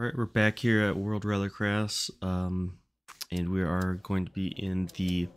All right, we're back here at World Rallycross, um, and we are going to be in the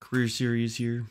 career series here.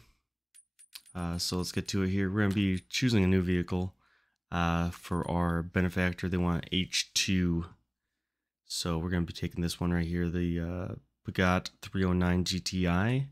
Uh, so let's get to it here. We're going to be choosing a new vehicle uh, for our benefactor. They want H2, so we're going to be taking this one right here, the uh, Peugeot 309 GTI.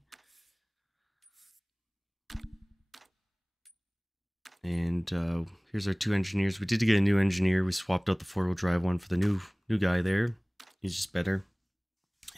And uh, here's our two engineers. We did get a new engineer. We swapped out the four-wheel drive one for the new new guy there. He's just better.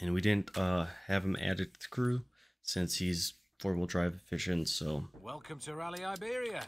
And we didn't uh, have him added to the crew since he's four-wheel drive efficient, so Welcome to Rally Iberia.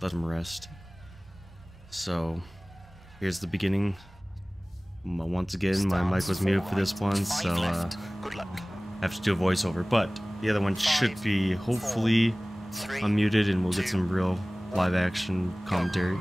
let him rest. So here's the beginning. M- Once again, my mic was muted for this one, so uh, Good luck. I have to do a voiceover. But the other one should be hopefully Three, unmuted, and we'll get some real live action commentary.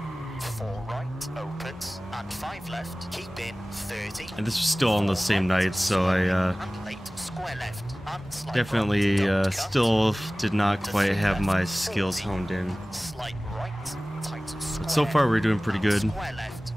four right, opens, and five left. Keep in 30. And this was still on the same night, so I uh, late, square left, and slight definitely right, uh, still did not quite have left, my skills 40. honed in. Right. But so far, we're doing pretty good. Left,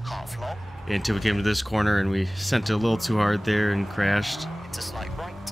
Until we came to this corner, and we sent it a little too hard there and crashed. right,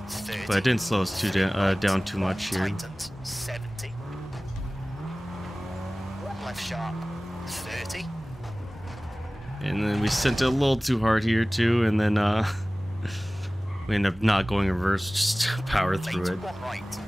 30. But it didn't slow us too da- uh, down too much here 70. One left sharp, 30. And then we sent it a little too hard here too, and then uh, we end up not going reverse, just power through it. one right.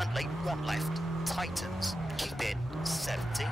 And late one left. Tightens. Keep in. 70.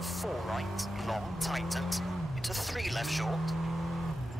Four right. Long tightens. Into three left short.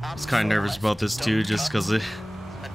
I was kind of nervous about this too, just because it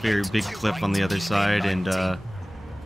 very big clip on the other side and uh,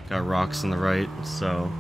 got rocks on the right. So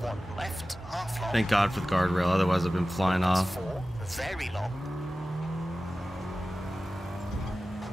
One left. Half long. thank God for the guardrail, otherwise I've been flying off. Four. Very long.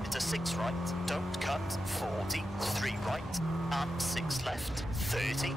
Into six right. Don't cut. 40. Three right. And six left. 30.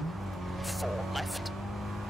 Four left.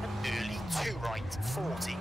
And early two right. 40.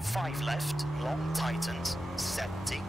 Five left. Long tightens. 70.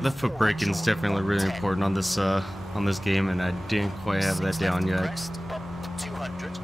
Left foot braking is definitely really important on this uh, on this game, and I didn't quite have that down yet. 200.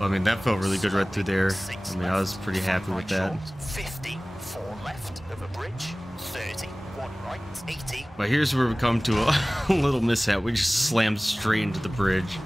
I mean, that felt really good right through there. I mean, I was pretty happy with that. short, 50, four left over bridge, 30, one right, 80, But here's where we come to a, little mishap. We just slammed straight into the bridge.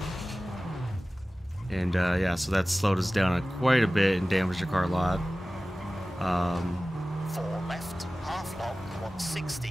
And uh, yeah, so that slowed us down quite a bit and damaged the car a lot. Um, four left, half long, 160,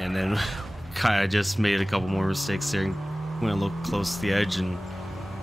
and then Kaya just made a couple more mistakes there. and Went a little close to the edge and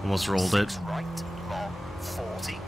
almost rolled it. six right, long, 40,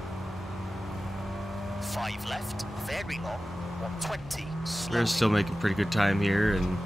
five left, very long, 120, slowly, We're still making pretty good time here, and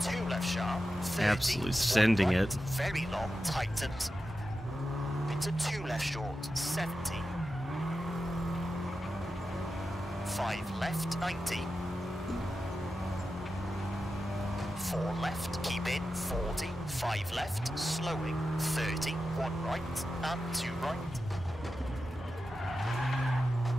two left sharp, 30, Absolutely sending right, it. very long, tightens, into two left short, 70, five left, 90, Four left, keep in, 40, five left, slowing, 30, one right, and two right.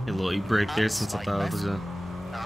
a little e-brake there since I thought it was a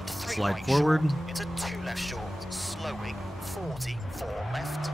slide right. forward. Short, a two left short, slowing, 40, four left.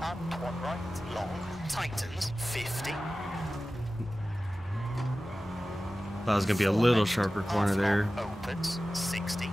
And one right, long, tightens, 50. thought it was gonna be a little sharper corner there. Opens, 60.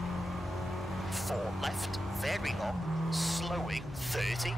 Four left, very long, slowing, 30.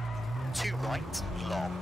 Two right, long.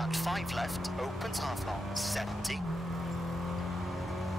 And five left, opens half long, 70.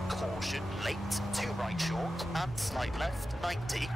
Caution, late, two right short, and slight left, 90.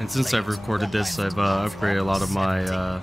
And since I've recorded this, I've uh, upgraded a lot of my uh,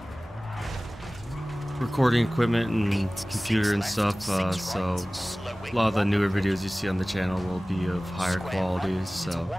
recording equipment and computer and stuff. Uh, so a lot of the newer videos you see on the channel will be of higher quality. So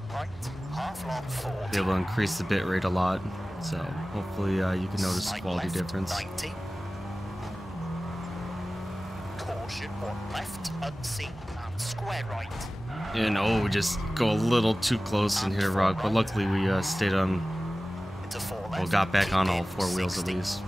be able to increase the bit rate a lot. So hopefully uh, you can notice the quality difference. 90. Caution, one left, unseen, and square right. And oh, we just go a little too close and hit a rock. But luckily we uh, stayed on, well, got back on all four wheels at least.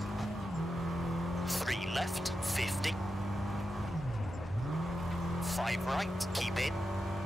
Right, keep in,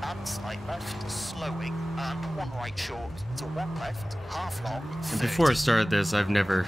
and slight left, slowing, and one right short to one left, half long. And before I started this, I've never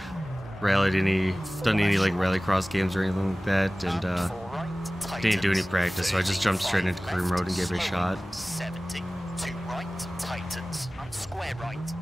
rallied any, done any like rallycross games or anything like that, and uh, didn't do any practice, so I just jumped straight into career mode and gave it a shot. 70, two right, tightens, and square right.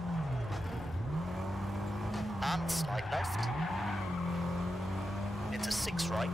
And slight left. Into six right.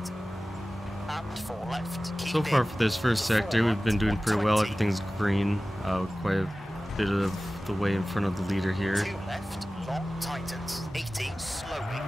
So far for this first sector, we've been doing pretty well. Everything's green, uh, quite a bit of the way in front of the leader here. Two left, long tightens, 80, slowing.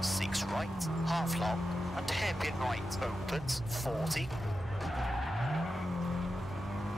Six right, half long, and hairpin right, opens, 40.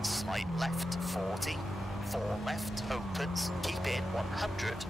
Slight left, 40. Four left, opens, keep in, 100.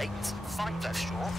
Late, five left short,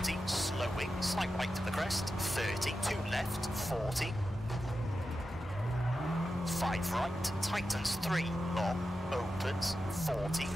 40, slowing, slight right to the crest, 30, two left, 40. Five right, tightens three, long, opens, 40,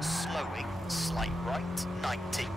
slowing, slight right, 90.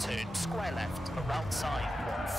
Turn square left, around side,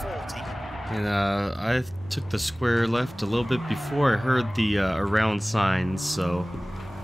140. And uh, I took the square left a little bit before I heard the uh, around signs, so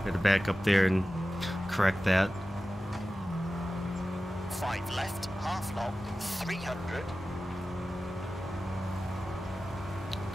I had to back up there and correct that.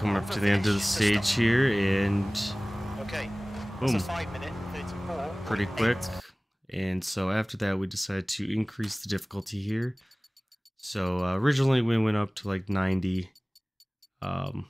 Coming up to the end of the stage here, and Okay, boom, it's five minute, 34. pretty quick. And so after that, we decided to increase the difficulty here. So uh, originally we went up to like 90, um,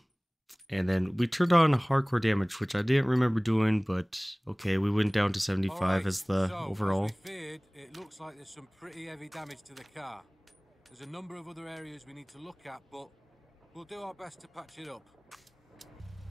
and then we turned on hardcore damage, which I didn't remember doing, but okay, we went down to 75 Alright, as the so, overall. As feared, it looks like there's some pretty heavy damage to the car. There's a number of other areas we need to look at, but we'll do our best to patch it up.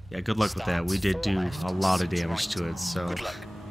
Yeah, good luck with that. We did do a lot of damage to it, so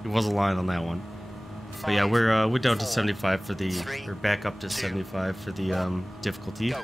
it was a line on that one. But yeah, we're uh, we're down to 75 for the, three, or back up to two, 75 for the um, difficulty. Go.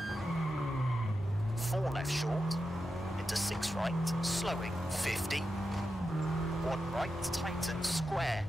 Four left short, into six right, slowing, 50. One right, tighten, square.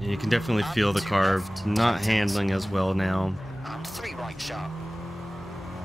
And you can definitely feel the car not handling as well now. And three right sharp.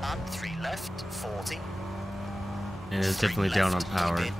And three left, 40. And it's definitely down on power. keep in.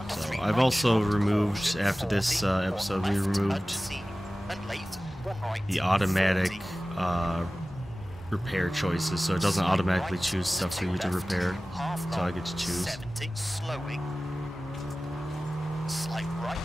And So I've also removed, after this, uh, episode, we removed unseen, and late, one right, The automatic uh, repair choices, so it doesn't automatically choose stuff for you to repair. So I get to choose. 70, slowing. Slight right,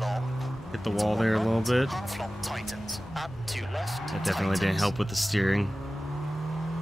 long. Hit the wall there a little bit. Half long tightens, and two left. That definitely didn't help with the steering.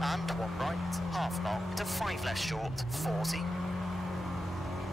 And one right, half long, into five left short, 40.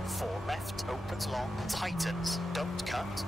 Four left, opens long, tightens, don't cut.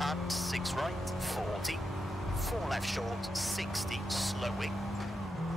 And six right, 40. Four left short, 60, slowing.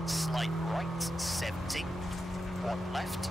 Slight right, 70. One left,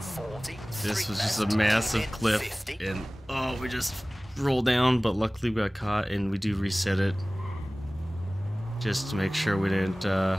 40. This was just a massive cliff, 50. and oh, we just rolled down, but luckily we got caught, and we do reset it just to make sure we didn't uh,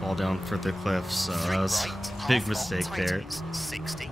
fall down further cliffs. So Three that was a big mistake there. tightens, 60.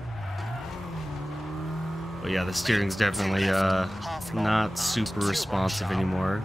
But yeah, the steering's definitely uh, not super responsive anymore.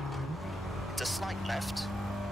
to slight left,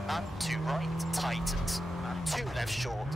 and two right, tightens, and two left short,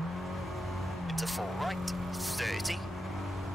into four right, 30,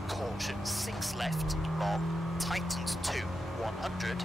caution, six left, long, tightens two, 100,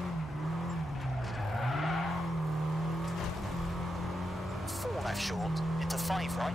left short, into five right,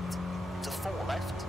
into four left,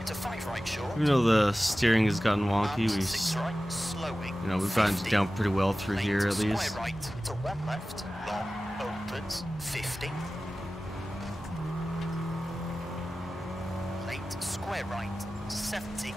into five right short, Even though the steering has gotten wonky, we, right, slowing, you know, we've gotten 50, down pretty well through here at least. right. To one left, long opens, 50. Late square right, 70.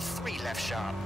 Three left sharp.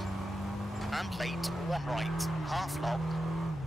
And late, one right, half long.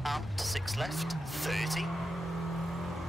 And six left, 30.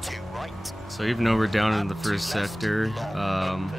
Two right. So even though we're down in the first left, sector, um,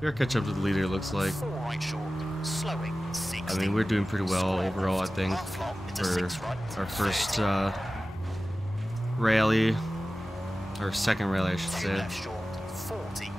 we're catch up to the leader. It looks like. Right short, slowing, 60. I mean, we're doing pretty well Square overall. I think half long into four right, our first uh, rally, or second rally, I should Two say. left short, 40.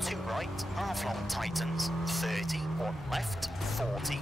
Two right, half long tightens, 30. One left, 40.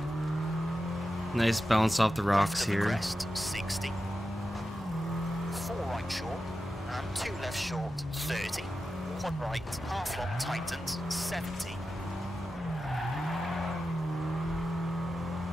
Nice bounce off the rocks left of the here. crest, 60. short, and two left short, 30. One right, half long tightens, 70.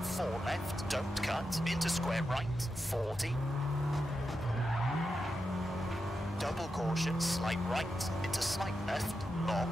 Four left, don't cut, into square right, 40. Double caution, slight right, into slight left, long.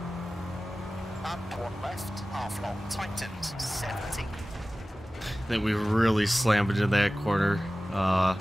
And one left, half long tightens, 70. That we really slammed into that corner. Uh,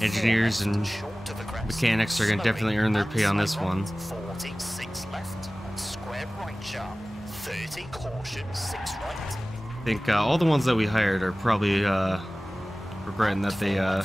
engineers and Short of the crest, mechanics are gonna definitely earn their pay on this one. right, 40, six left, and square right sharp, 30, caution, six right. I think uh, all the ones that we hired are probably uh, regretting that they uh,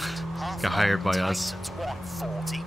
got hired by us. 140.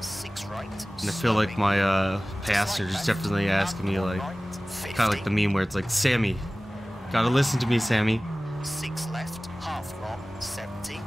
Six right. And I feel like my uh, passengers definitely asking me like, kind of like the meme where it's like, Sammy, gotta listen to me, Sammy. Six left, half long, 70.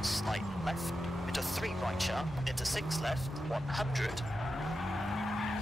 Slight left, into three right sharp, into six left, 100.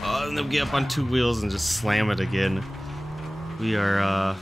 Uh, and then we get up on two wheels and just slam it again. We are, uh,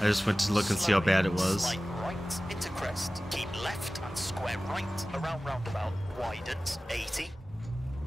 I just went to look and see how bad it was. Slight right, into crest, keep left and square right, around roundabout, widens, 80.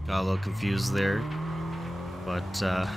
Got a little confused there. But, uh,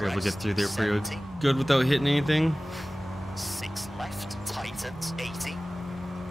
we're able to get through there pretty 70. good without hitting anything. Six left, tightens 80.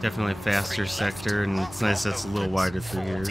Definitely a faster sector, and it's nice that's a little wider through here.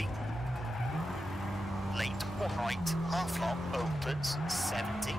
Late one right, half long opens, 70.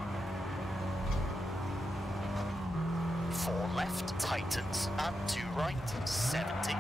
Four left, tightens, and two right, 70.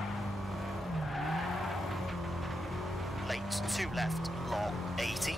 Late two left, long, 80.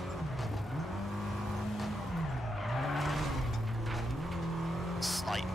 Slight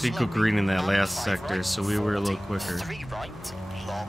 left, Did go slowing, green in that last sector, so we were a little quicker. Three right, long,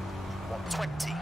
120.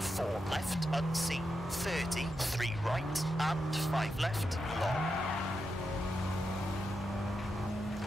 Four left, unseen, 30, three right, and five left, long.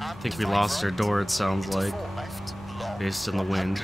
I think we lost our door, it sounds like. based on the wind.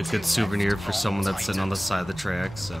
Be a good souvenir for someone that's sitting on the side of the track, so.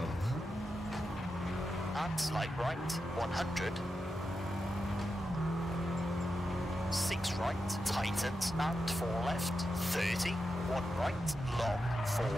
And slight right, 100. Six right, tightens, and four left, 30. One right, long,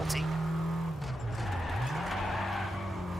40.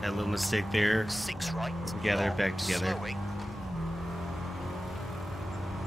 That little mistake there. Six right, Gather long, back together. Slowing.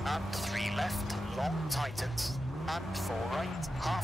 And three left, long, tightens, and four right, long.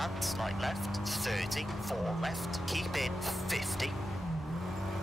And slight left, 30. Four left, keep in, 50.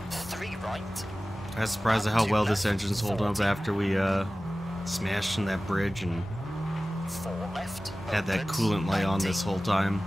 Three right, I was surprised at how well this engine's holding up after we uh, smashed in that bridge and left. had that coolant light on this whole time.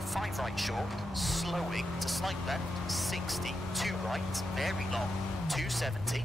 Five right short, slowing to slight left, 60. Two right, very long, 270.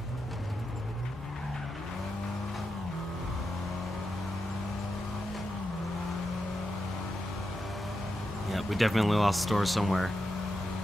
Yeah, we definitely lost door somewhere.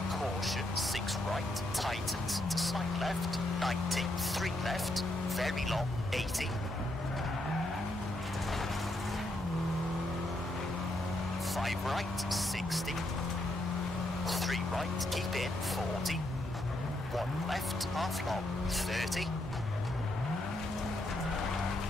Caution, six right, tightens to slight left, 90. Three left, very long, 80. Five right, 60. Three right, keep in, 40. One left, half long, 30.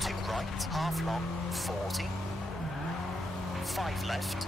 Two right, half long, 40. Five left.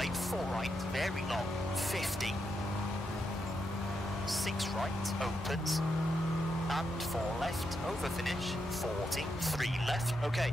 And late four right, very long, 50. Six right, opens. And four left, over finish, 40. Three left, okay.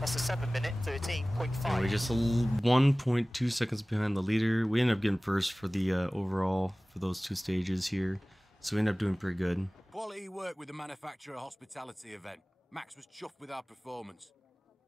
That's a seven minute, 13.5. And we're just 1.2 seconds behind the leader. We ended up getting first for the uh, overall for those two stages here. So we ended up doing pretty good. Quality work with the manufacturer hospitality event. Max was chuffed with our performance.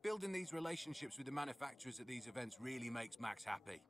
Building these relationships with the manufacturers at these events really makes Max happy.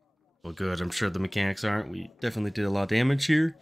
Well, good. I'm sure the mechanics aren't. We definitely did a lot of damage here.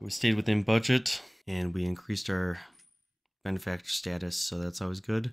We stayed within budget and we increased our benefactor status, so that's always good.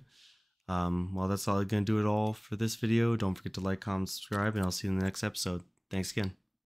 Um, well, that's all I'm going to do it all for this video. Don't forget to like, comment, subscribe, and I'll see you in the next episode. Thanks again.